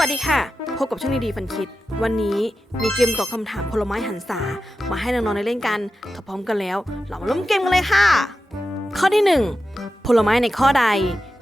วัสดีค่ะ พบกับช่องดีๆฟันคิด วันนี้มีเกมตอบคำถามผลไม้หันษา มาให้น้องๆได้เล่นกันถ้าพร้อมกันแล้ว เรามาเริ่มเกมกันเลยค่ะ ข้อที่ 1 ผลไม้ในข้อใด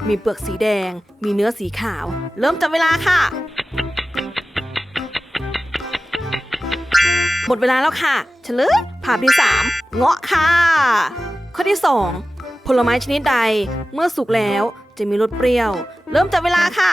มีเปลือกสีแดง มีเนื้อสีขาว เริ่มจับเวลาค่ะ หมดเวลาแล้วค่ะ เฉลยภาพที่ 3 เงาะค่ะ ข้อที่ 2 ผลไม้ชนิดใดเมื่อสุกแล้วจะมีรสเปรี้ยว เริ่มจับเวลาค่ะ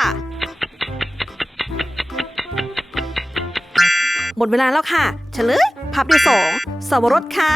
หมดเวลาแล้วค่ะเฉลยภาพที่2สับปะรดค่ะ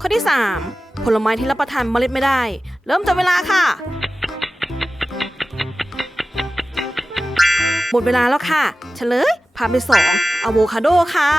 ข้อที่ 3 ผลไม้ที่รับประทานเมล็ดไม่ได้ เริ่มจับเวลาค่ะ หมดเวลาแล้วค่ะเฉลยภาพที่2อะโวคาโดค่ะ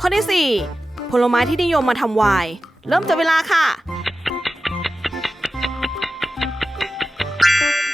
ข้อที่ 4 ผลไม้ที่นิยมมาทำไวน์เริ่มจับเวลาค่ะ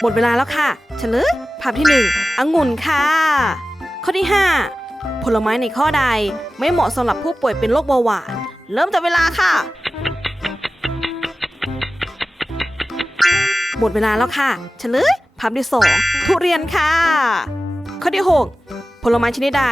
หมดเวลาแล้วค่ะเฉลยภาพที่ 1 องุ่นค่ะ ข้อที่ 5 ผลไม้ในข้อใดไม่เหมาะสำหรับผู้ป่วยเป็นโรคเบาหวาน เริ่มจับเวลาค่ะ หมดเวลาแล้วค่ะเฉลยภาพที่2ทุเรียนค่ะ ข้อที่ 6 ผลไม้ชนิดใด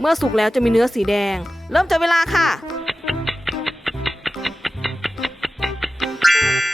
เมื่อสุกแล้วจะมีเนื้อสีแดง เริ่มจับเวลาค่ะ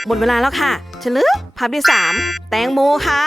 หมดเวลาแล้วค่ะเฉลยภาพที่ 3 แตงโมค่ะ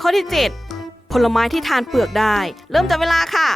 ข้อที่ 7 ลไม้ที่ทานเปลือกได้ เริ่มจับเวลาค่ะ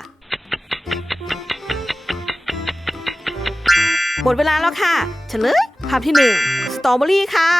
หมดเวลาแล้วค่ะเฉลยภาพที่1สตรอเบอรี่ค่ะ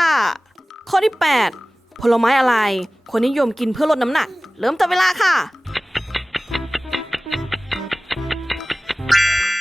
ข้อที่ 8 ผลไม้อะไร คนนิยมกินเพื่อลดน้ำหนัก เริ่มจับเวลาค่ะ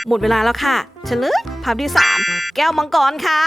หมดเวลาแล้วค่ะเฉลยภาพที่ 3 แก้วมังกรค่ะ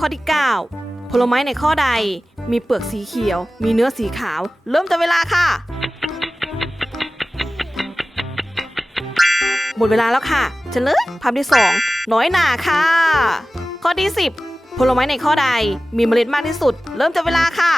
ข้อที่ 9 ผลไม้ในข้อใด มีเปลือกสีเขียว มีเนื้อสีขาว เริ่มจับเวลาค่ะ หมดเวลาแล้วค่ะเฉลยภาพที่ 2 น้อยหนาค่ะ ข้อที่ 10 ผลไม้ในข้อใดมีเมล็ดมากที่สุด เริ่มจับเวลาค่ะ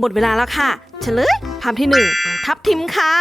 หมดเวลาแล้วค่ะเฉลยภาพที่ 1 ทับทิมค่ะ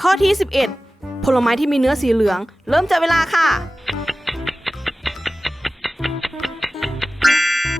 ข้อที่ 11 ผลไม้ที่มีเนื้อสีเหลือง เริ่มจับเวลาค่ะ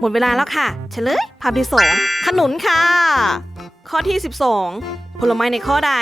หมดเวลาแล้วค่ะเฉลยภาพที่ 2 ขนุนค่ะ ข้อที่ 12 ผลไม้ในข้อใด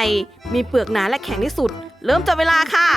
มีเปลือกหนาและแข็งที่สุด เริ่มจับเวลาค่ะ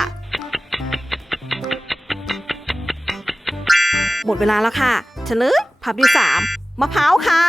หมดเวลาแล้วค่ะเฉลยภาพที่ 3 มะพร้าวค่ะ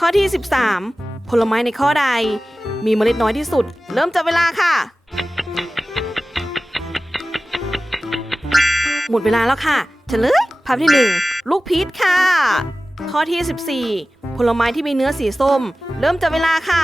ข้อที่ 13 ผลไม้ในข้อใด มีเมล็ดน้อยที่สุด เริ่มจับเวลาค่ะ หมดเวลาแล้วค่ะเฉลย ภาพที่ 1 ลูกพีชค่ะ ข้อที่ 14 ผลไม้ที่มีเนื้อสีส้ม เริ่มจับเวลาค่ะ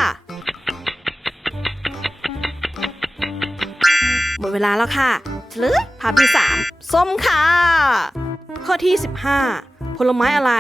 หมดเวลาแล้วค่ะเฉลยภาพที่ 3 ส้มค่ะ ข้อที่ 15 ผลไม้อะไร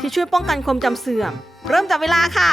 ที่ช่วยป้องกันความจำเสื่อม เริ่มจับเวลาค่ะ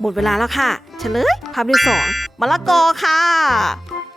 หมดเวลาแล้วค่ะเฉลยภาพที่ 2มะละกอค่ะ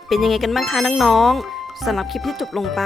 เป็นยังไงกันบ้างคะน้องๆ สำหรับคลิปที่จบลงไป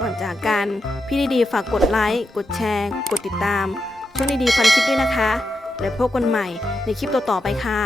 ก่อนจากกัน พี่ดีๆฝากกดไลค์ กดแชร์ กดติดตาม ช่องดีๆฟันคลิปด้วยนะคะ และพบกันใหม่ในคลิปต่อๆไปค่ะ